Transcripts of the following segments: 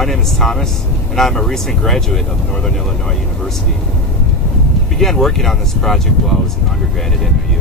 My name is Thomas, and I'm a recent graduate of Northern Illinois University. I began working on this project while I was an undergrad at NIU.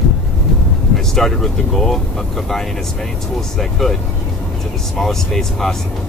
I started with the goal of combining as many tools as I could into the smallest space possible,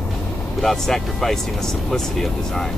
without sacrificing the simplicity of design.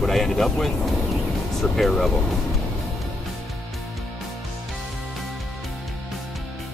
What I ended up with is Repair Rebel.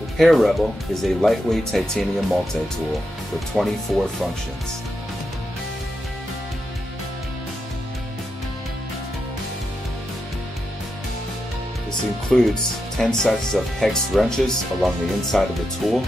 Repair Rebel is a lightweight titanium multi-tool with 24 functions. This includes 10 sizes of hex wrenches along the inside of the tool,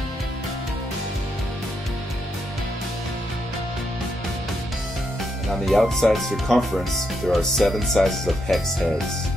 and on the outside circumference there are 7 sizes of hex heads.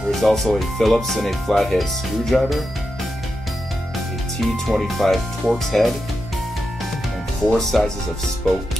There is also a Phillips and a flathead screwdriver, a T25 Torx head, and four sizes of spoke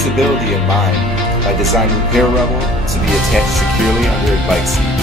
usability in mind, I designed Repair Rebel to be attached securely under a bike seat.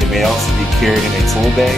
It may also be carried in a tool bag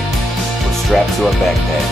or strapped to a backpack.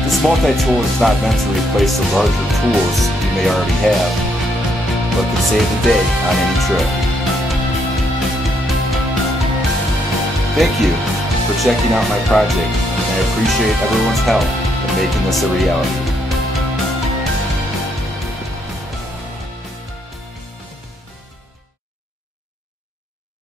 This multi-tool is not meant to replace the larger tools you may already have, but can save the day on any trip. Thank you for checking out my project, and I appreciate everyone's help in making this a reality.